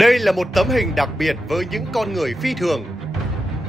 Đây là một tấm hình đặc biệt với những con người phi thường.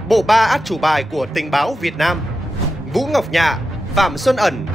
Bộ ba át chủ bài của tình báo Việt Nam Vũ Ngọc Nhạ, Phạm Xuân Ẩn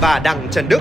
và Đặng Trần Đức.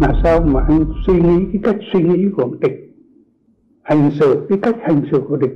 Là sao mà anh suy nghĩ cái cách suy nghĩ của địch hành xử cái cách hành xử của địch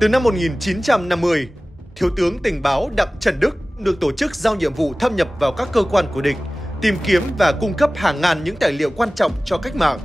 từ năm 1950, Thiếu tướng tình báo Đặng Trần Đức được tổ chức giao nhiệm vụ thâm nhập vào các cơ quan của địch, tìm kiếm và cung cấp hàng ngàn những tài liệu quan trọng cho cách mạng.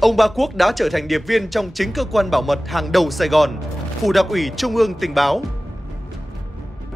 Ông Ba Quốc đã trở thành điệp viên trong chính cơ quan bảo mật hàng đầu Sài Gòn, Phủ đặc ủy Trung ương Tình báo.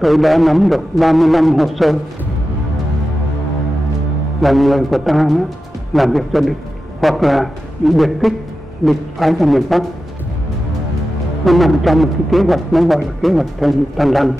Tôi đã nắm được 35 hồ sơ là người của ta đó, làm việc cho địch hoặc là những biệt kích địch phái ra miền Bắc nó nằm trong một cái kế hoạch nó gọi là kế hoạch thành tàn lành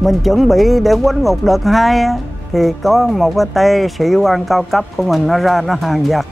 mình chuẩn bị để quánh một đợt hai thì có một cái tay sĩ quan cao cấp của mình nó ra, nó hàng giặt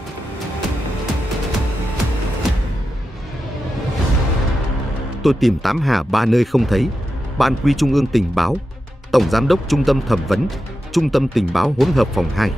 tôi tìm tám hà ba nơi không thấy. Ban quy trung ương tình báo, tổng giám đốc trung tâm thẩm vấn, trung tâm tình báo hỗn hợp phòng 2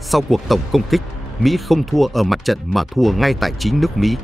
sau cuộc tổng công kích, Mỹ không thua ở mặt trận mà thua ngay tại chính nước Mỹ.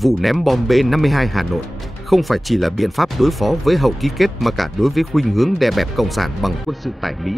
Vụ ném bom B-52 Hà Nội không phải chỉ là biện pháp đối phó với hậu ký kết mà cả đối với khuynh hướng đè bẹp Cộng sản bằng quân sự tại Mỹ.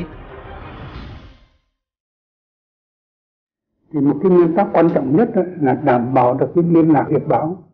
Thì một cái nguyên tắc quan trọng nhất là đảm bảo được cái liên lạc hiệp báo,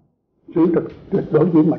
giữ được tuyệt đối bí mật.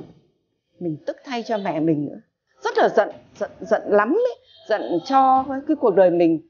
Mình tức thay cho mẹ mình nữa. Rất là giận, giận, giận lắm ấy. Giận cho cái cuộc đời mình.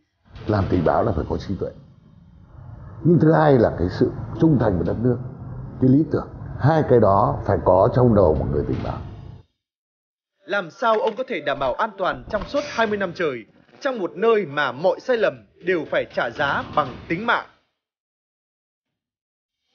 Làm tình báo là phải có trí tuệ. Nhưng thứ hai là cái sự trung thành với đất nước, cái lý tưởng hai cái đó phải có trong đầu một người tình báo làm sao ông có thể đảm bảo an toàn trong suốt 20 năm trời, trong một nơi mà mọi sai lầm đều phải trả giá bằng tính mạng?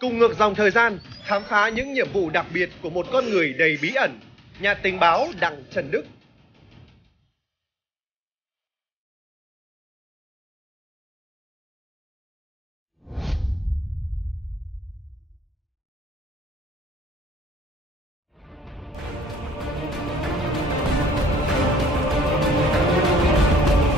Cùng ngược dòng thời gian, khám phá những nhiệm vụ đặc biệt của một con người đầy bí ẩn, nhà tình báo đặng trần đức.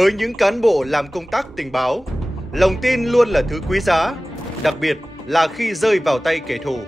Với những cán bộ làm công tác tình báo, lòng tin luôn là thứ quý giá, đặc biệt là khi rơi vào tay kẻ thù.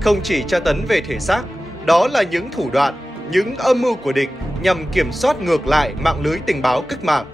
Không chỉ tra tấn về thể xác, đó là những thủ đoạn, những âm mưu của địch nhằm kiểm soát ngược lại mạng lưới tình báo cách mạng.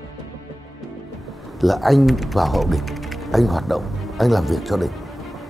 Là anh vào hậu địch, anh hoạt động, anh làm việc cho địch,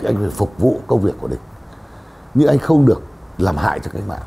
anh phải phục vụ công việc của địch. Nhưng anh không được làm hại cho cách mạng.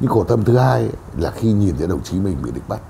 Nhưng khổ tâm thứ hai là khi nhìn thấy đồng chí mình bị địch bắt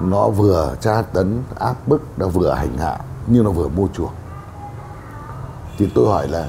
nó vừa tra tấn áp bức nó vừa hành hạ nhưng nó vừa mua chuộc. Thì tôi hỏi là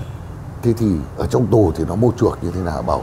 thế thì ở trong tù thì nó mua chuộc như thế nào bảo?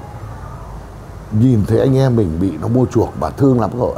Nhìn thấy anh em mình bị nó mua chuộc bà thương lắm rồi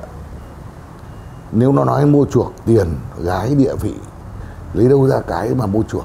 nếu nó nói mua chuộc tiền gái địa vị lấy đâu ra cái mà mua chuộc?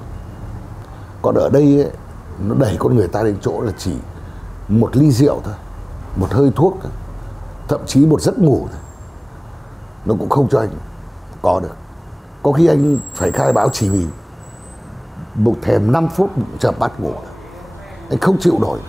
Còn ở đây ấy, nó đẩy con người ta đến chỗ là chỉ một ly rượu thôi một hơi thuốc thôi thậm chí một giấc ngủ thôi nó cũng không cho anh có được. Có khi anh phải khai báo chỉ vì một thèm 5 phút chợp bắt ngủ anh không chịu nổi.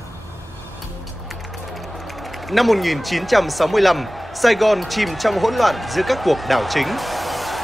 Năm 1965, Sài Gòn chìm trong hỗn loạn giữa các cuộc đảo chính.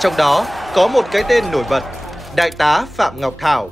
Trong đó có một cái tên nổi bật, Đại tá Phạm Ngọc Thảo.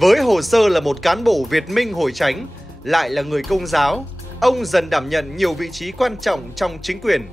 Với hồ sơ là một cán bộ Việt Minh hồi tránh, lại là người công giáo, ông dần đảm nhận nhiều vị trí quan trọng trong chính quyền.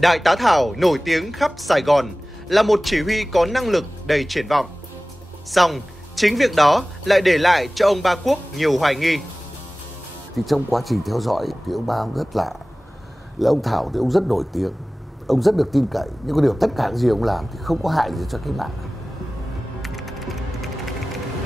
Đại tá Thảo nổi tiếng khắp Sài Gòn là một chỉ huy có năng lực đầy triển vọng. Song, chính việc đó lại để lại cho ông Ba Quốc nhiều hoài nghi. Thì trong quá trình theo dõi thì ông Ba ông rất lạ. Là ông Thảo thì ông rất nổi tiếng, ông rất được tin cậy. Nhưng có điều tất cả những gì ông làm thì không có hại gì cho cái mạng.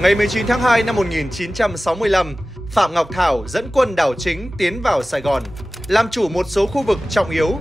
Ngày 19 tháng 2 năm 1965, Phạm Ngọc Thảo dẫn quân đảo chính tiến vào Sài Gòn, làm chủ một số khu vực trọng yếu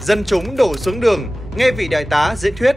dân chúng đổ xuống đường nghe vị đại tá diễn thuyết.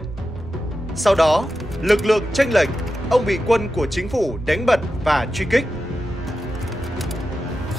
Sau đó, lực lượng tranh lệch, ông bị quân của chính phủ đánh bật và truy kích.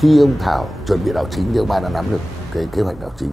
Khi ông Thảo chuẩn bị đảo chính thì ông ba đã nắm được cái kế hoạch đảo chính.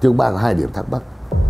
Thì ông ba có hai điểm thắc mắc.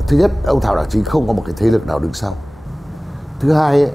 Thứ nhất, ông Thảo đảo chính không có một cái thế lực nào đứng sau. Thứ hai ấy,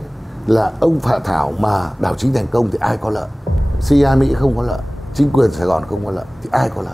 là ông Phạm Thảo mà đảo chính thành công thì ai có lợi? CIA Mỹ không có lợi. chính quyền Sài Gòn không có lợi thì ai có lợi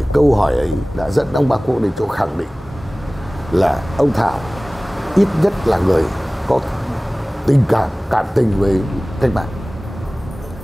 thì câu hỏi ấy đã dẫn ông bà cụ đến chỗ khẳng định là ông Thảo ít nhất là người có tình cảm cảm tình với cách mạng.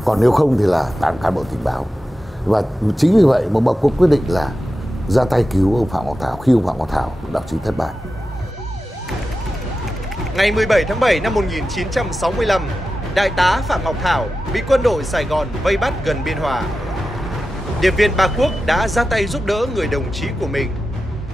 Còn nếu không thì là tàn cán bộ tình báo. Và chính vì vậy mà bà cụ quyết định là ra tay cứu ông Phạm Ngọc Thảo khi ông Phạm Ngọc Thảo đọc chính thất bại. Ngày 17 tháng 7 năm 1965, Đại tá Phạm Ngọc Thảo bị quân đội Sài Gòn vây bắt gần Biên Hòa. Điệp viên Ba Quốc đã ra tay giúp đỡ người đồng chí của mình.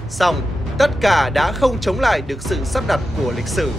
Xong, tất cả đã không chống lại được sự sắp đặt của lịch sử.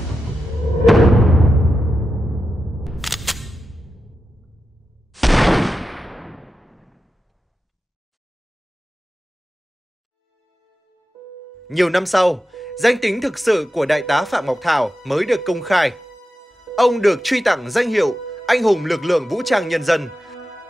Nhiều năm sau, danh tính thực sự của đại tá Phạm Ngọc Thảo mới được công khai. Ông được truy tặng danh hiệu Anh hùng lực lượng vũ trang nhân dân,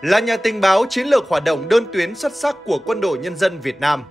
là nhà tình báo chiến lược hoạt động đơn tuyến xuất sắc của quân đội nhân dân Việt Nam.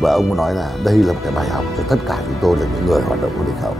và ông nói là đây là một cái bài học cho tất cả chúng tôi là những người hoạt động của địch hậu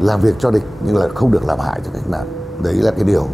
làm việc cho địch nhưng là không được làm hại cho cách mạng đấy là cái điều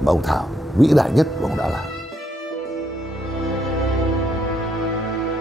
mà ông Thảo vĩ đại nhất mà ông đã làm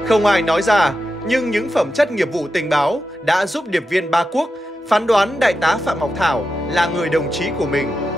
Không ai nói ra, nhưng những phẩm chất nghiệp vụ tình báo đã giúp điệp viên Ba Quốc phán đoán đại tá Phạm Ngọc Thảo là người đồng chí của mình.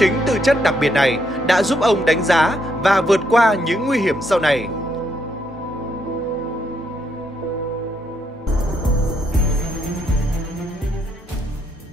Chính tư chất đặc biệt này đã giúp ông đánh giá và vượt qua những nguy hiểm sau này.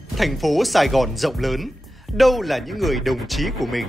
Thành phố Sài Gòn rộng lớn, đâu là những người đồng chí của mình?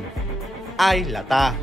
Ai là ta?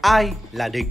Ai là địch?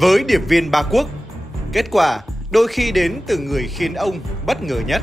Với điệp viên Ba Quốc, kết quả đôi khi đến từ người khiến ông bất ngờ nhất.